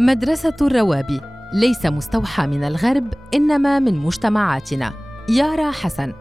مدرسة الروابي. ليس مستوحى من الغرب إنما من مجتمعاتنا. يارا حسن.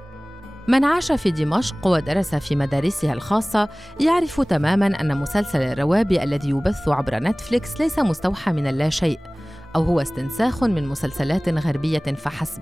من عاش في دمشق ودرس في مدارسها الخاصة يعرف تماما أن مسلسل الروابي الذي يبث عبر نتفليكس ليس مستوحى من اللاشيء أو هو استنساخ من مسلسلات غربية فحسب.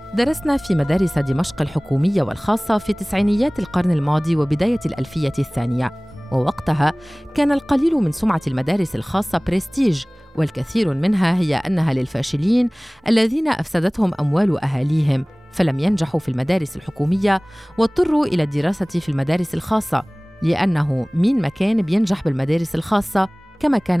درسنا في مدارس دمشق الحكومية والخاصة في تسعينيات القرن الماضي وبداية الألفية الثانية. ووقتها كان القليل من سمعة المدارس الخاصة بريستيج والكثير منها هي أنها للفاشلين الذين أفسدتهم أموال أهاليهم فلم ينجحوا في المدارس الحكومية واضطروا إلى الدراسة في المدارس الخاصة لأنه مين مكان بينجح بالمدارس الخاصة كما كان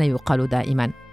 يقال دائماً.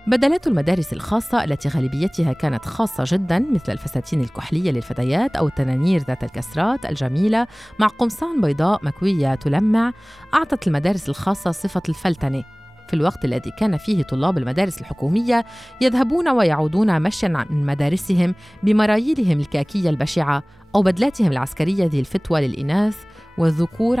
بدلات المدارس الخاصة التي غالبيتها كانت خاصة جدا مثل الفساتين الكحلية للفتيات أو التنانير ذات الكسرات الجميلة مع قمصان بيضاء مكوية تلمع أعطت المدارس الخاصة صفة الفلتنة. في الوقت الذي كان فيه طلاب المدارس الحكومية يذهبون ويعودون مشيا من مدارسهم بمرايلهم الكاكية البشعة أو بدلاتهم العسكرية ذي الفتوى للإناث والذكور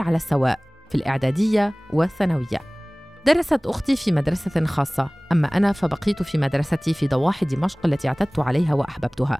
على السواء في الإعدادية والثانوية. درست أختي في مدرسة خاصة أما أنا فبقيت في مدرستي في ضواحي دمشق التي اعتدت عليها وأحببتها.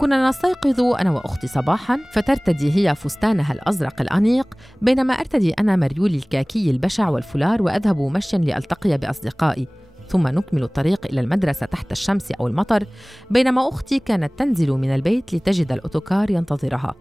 كنا نستيقظ أنا وأختي صباحا فترتدي هي فستانها الأزرق الأنيق بينما أرتدي أنا مريولي الكاكي البشع والفلار وأذهب مشيا لألتقي بأصدقائي. ثم نكمل الطريق إلى المدرسة تحت الشمس أو المطر بينما أختي كانت تنزل من البيت لتجد ال autocar ينتظرها.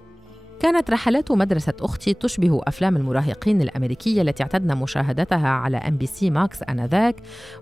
كانت رحلات مدرسة أختي تشبه أفلام المراهقين الأمريكية التي اعتدنا مشاهدتها على MBC Max آنذاك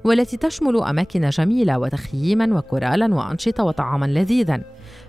والتي تشمل أماكن جميلة وتخييما وكورالا وأنشطة وطعاما لذيذا.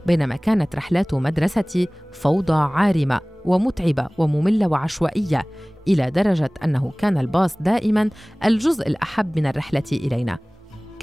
بينما كانت رحلات مدرستي فوضى عارمة ومتعبة ومملة وعشوائية إلى درجة أنه كان الباص دائما الجزء الأحب من الرحلة إلينا.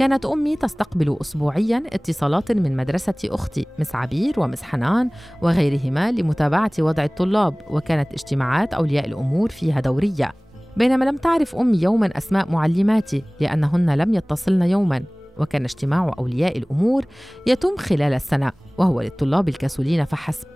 كانت أمي تستقبل أسبوعيا اتصالات من مدرسة أختي مس عبير ومس حنان وغيرهما لمتابعة وضع الطلاب وكانت اجتماعات أولياء الأمور فيها دورية. بينما لم تعرف أمي يوما أسماء معلماتي لأنهن لم يتصلن يوما وكان اجتماع أولياء الأمور يتم خلال السنة وهو للطلاب الكسولين فحسب.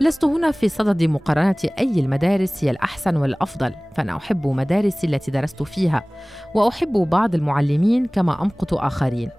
لست هنا في صدد مقارنة أي المدارس هي الأحسن والأفضل، فأنا أحب مدارسي التي درست فيها، وأحب بعض المعلمين كما أمقت آخرين.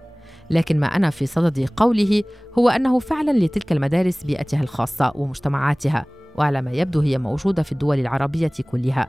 لكن ما أنا في صدد قوله هو أنه فعلا لتلك المدارس بيئتها الخاصة ومجتمعاتها، وعلى ما يبدو هي موجودة في الدول العربية كلها.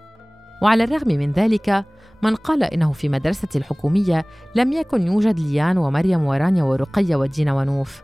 وعلى الرغم من ذلك من قال إنه في مدرستي الحكومية لم يكن يوجد ليان ومريم ورانيا ورقية ودينا ونوف.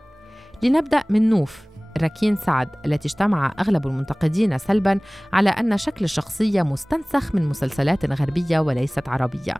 لنبدأ من نوف راكين سعد التي اجتمع أغلب المنتقدين سلبا على أن شكل الشخصية مستنسخ من مسلسلات غربية وليست عربية.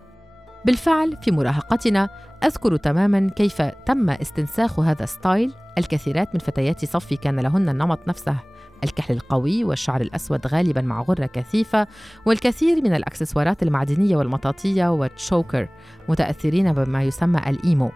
بالفعل في مراهقتنا أذكر تماما كيف تم استنساخ هذا ستايل. الكثيرات من فتيات صفي كان لهن النمط نفسه. الكحل القوي والشعر الأسود غالبا مع غرة كثيفة والكثير من الأكسسوارات المعدنية والمطاطية وال choker متأثرين بما يسمى ال emo.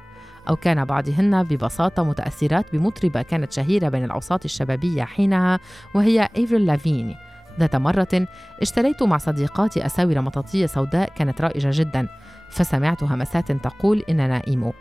أو كان بعضهن ببساطة متأثرات بمطربة كانت شهيرة بين الأوساط الشبابية حينها وهي أفريل لافين ذات مرة اشتريت مع صديقاتي أساور مطاطية سوداء كانت رائجة جدا فسمعت همسات تقول إننا emo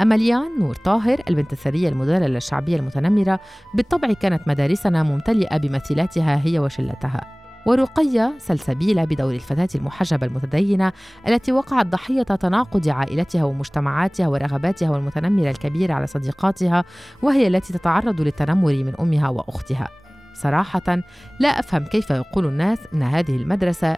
أما ليان نور طاهر البنت الثرية المدللة الشعبية المتنمرة بالطبع كانت مدارسنا ممتلئة بمثيلاتها هي وشلتها. ورقية سلسبيلة بدور الفتاة المحجبة المتدينة التي وقعت ضحية تناقض عائلتها ومجتمعاتها ورغباتها والمتنمرة الكبيرة على صديقاتها وهي التي تتعرض للتنمر من أمها وأختها. صراحة لا أفهم كيف يقول الناس أن هذه المدرسة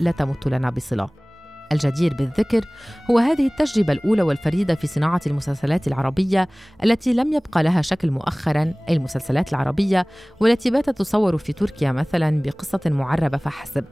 لا تمت لنا بصلة. الجدير بالذكر هو هذه التجربة الأولى والفريدة في صناعة المسلسلات العربية التي لم يبقى لها شكل مؤخرا أي المسلسلات العربية والتي باتت تصور في تركيا مثلا بقصة معربة فحسب.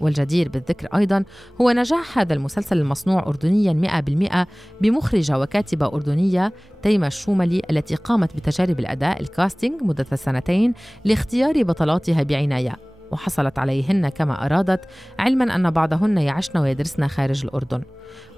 والجدير بالذكر أيضا هو نجاح هذا المسلسل المصنوع أردنيا 100% بمخرجة وكاتبة أردنية تيمة الشوملي التي قامت بتجارب الأداء الكاستينج مدة سنتين لاختيار بطلاتها بعناية. وحصلت عليهن كما أرادت علما أن بعضهن يعشن ويدرسن خارج الأردن.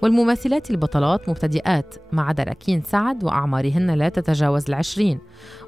والممثلات البطلات مبتدئات ما عدا راكين سعد وأعمارهن لا تتجاوز العشرين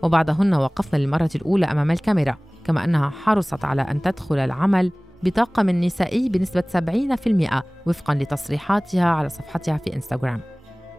وبعضهن وقفن للمرة الأولى أمام الكاميرا كما أنها حرصت على أن تدخل العمل بطاقم نسائي بنسبة 70% وفقا لتصريحاتها على صفحتها في إنستغرام.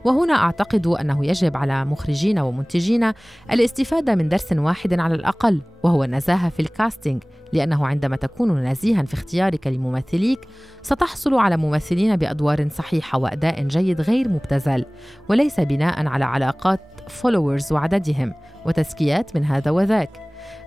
وهنا أعتقد أنه يجب على مخرجين ومنتجين الاستفادة من درس واحد على الأقل وهو النزاهة في الكاستينج لأنه عندما تكون نزيها في اختيارك لممثليك ستحصل على ممثلين بأدوار صحيحة وأداء جيد غير مبتذل وليس بناء على علاقات followers وعددهم وتزكيات من هذا وذاك.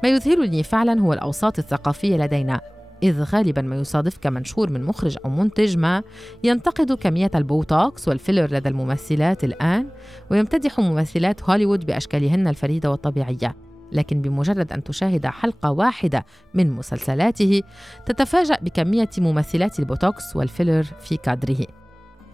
ما يذهلني فعلا هو الأوساط الثقافية لدينا. إذ غالبا ما يصادفك منشور من مخرج أو منتج ما ينتقد كمية البوتوكس وال filler لدى الممثلات الآن ويمتدح ممثلات هوليوود بأشكالهن الفريدة والطبيعية. لكن بمجرد أن تشاهد حلقة واحدة من مسلسلاته تتفاجأ بكمية ممثلات البوتوكس وال filler في كادره.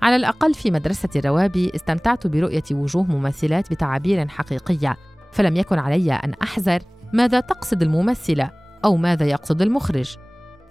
على الأقل في مدرسة الروابي استمتعت برؤية وجوه ممثلات بتعابير حقيقية. فلم يكن علي أن أحذر ماذا تقصد الممثلة أو ماذا يقصد المخرج.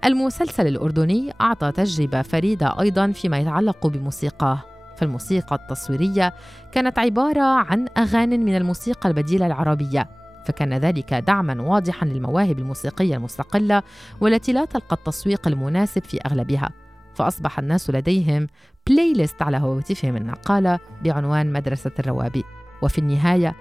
المسلسل الأردني أعطى تجربة فريدة أيضا فيما يتعلق بموسيقاه فالموسيقى التصويرية كانت عبارة عن أغاني من الموسيقى البديلة العربية فكان ذلك دعما واضحا للمواهب الموسيقية المستقلة والتي لا تلقى التسويق المناسب في أغلبها. فأصبح الناس لديهم بلاي ليست على هواتفهم النقالة بعنوان مدرسة الروابي. وفي النهاية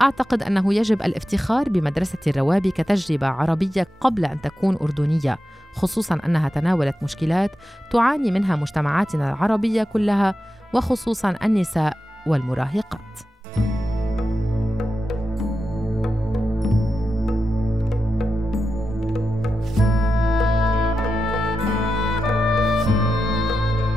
أعتقد أنه يجب الافتخار بمدرسة الروابي كتجربة عربية قبل أن تكون أردنية خصوصا أنها تناولت مشكلات تعاني منها مجتمعاتنا العربية كلها وخصوصا النساء والمراهقات.